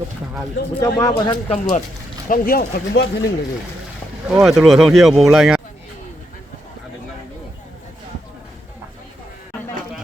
กับการผมเจ้ามาว่าท่านตำรวจท่องเที่ยวขับรถที่หนึ่งเลยนี่โอ้ยตำรวจท่องเที่ยวโบรายงาน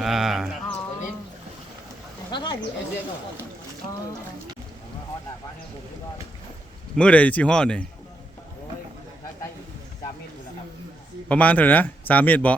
อ่ามือใดที่ห้อนี่ประมาณเท่าไหร่นะสามเมตรบ่ก็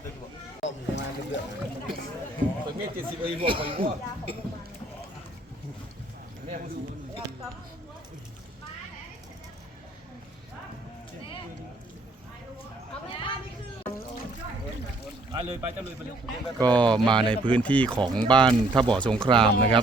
ก็มาในพื้นที่ของบ้านท่าบ่อสงครามนะครับ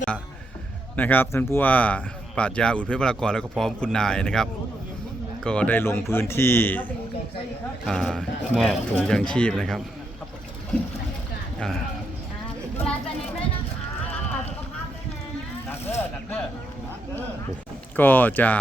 นะครับท่านผู้ว่าปราชญาอุดเพชรวรากรแล้วก็พร้อมคุณนายนะครับ ก็ได้ลงพื้นที่มอบถุงยางชีพนะครับ ก็จะ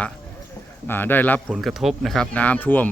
ได้รับผลกระทบนะครับ น้ำท่วม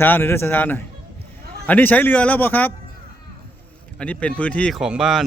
ช้าๆหน่อยด้วยช้าๆหน่อยอันนี้ใช้เรือแล้วป่ะครับ อันนี้เป็นพื้นที่ของบ้าน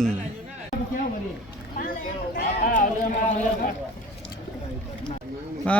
อ่า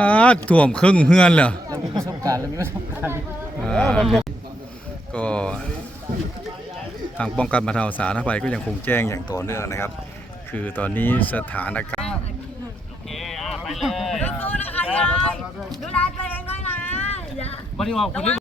ท่วมครึ่งเฮือนเหรอเรามีประสบการณ์เรามีประสบการณ์ก็ทางป้องกันบรรเทาสาธารณภัยก็ยังคงแจ้งอย่างต่อเนื่องนะครับ คือตอนนี้สถานการณ์สู้ๆนะคะยายดูแลตัวเองด้วยนะอย่ามาที่ว่าคุณนี่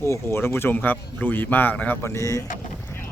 โอ้โหท่านผู้ชมครับลุยมากนะครับ วันนี้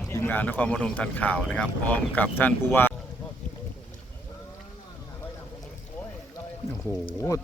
ทีมงานนครปฐมทันข่าวนะครับ พร้อมกับท่านผู้ว่าโอ้โห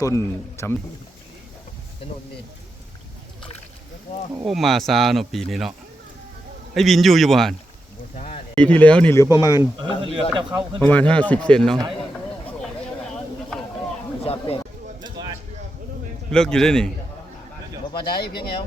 ต้นสำถนนนี่ โอ้มาซาเนาะปีนี้เนาะไอ้วินอยู่อยู่บ้านบูชาเนี่ยปีที่แล้วนี่เหลือประมาณเรือก็จะเข้าขึ้นประมาณ 50 เซนเนาะบูชาเป็ดเลิกอยู่ได้นี่บ่ปานใดเพียงแอว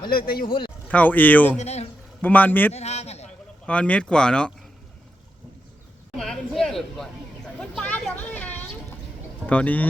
มันเลิกแต่อยู่พุ่นเท่าเอวที่ไหนประมาณเมตรในทางกันแหละประมาณเมตรกว่าเนาะคุณป้าเดี๋ยวมาหาตอนนี้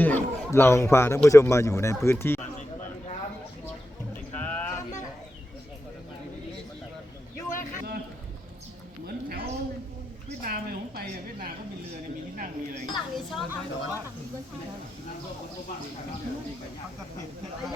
เราพาท่านผู้ชมมาอยู่ในพื้นที่ เหมือนแถวเวียดนามเลยผมไปอะเวียดนามก็มีเรือเนี่ยมีที่นั่งมีอะไรหลังนี้ชอบทำด้วยหลังนี้ก็ชอบ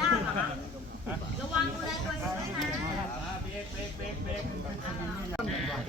ยากอะค่ะระวังดูแลตัวเองด้วยนะ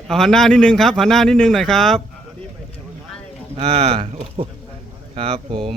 เอาหันหน้านิดนึงครับหันหน้านิดนึงหน่อยครับ อ่าโอ้โหครับผม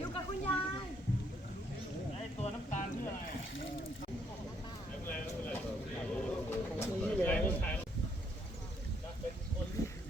อยู่กับคุณยาย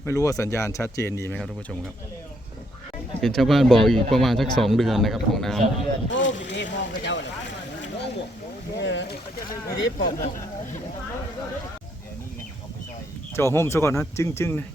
ไม่รู้ว่าสัญญาณชัดเจนดีไหมครับท่านผู้ชมครับเห็นชาวบ้านบอกอีกประมาณสักสองเดือนนะครับของน้โอ้มีที่มองกับเจ้าเลยมีที่ปอบบอกำจอห่มซะก่อนนะจึ้งจึ้งนะ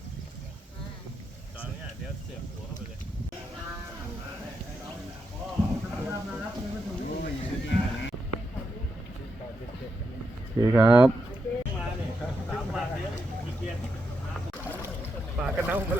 โอเคครับ ปากกั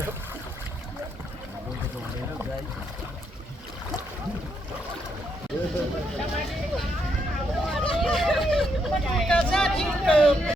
น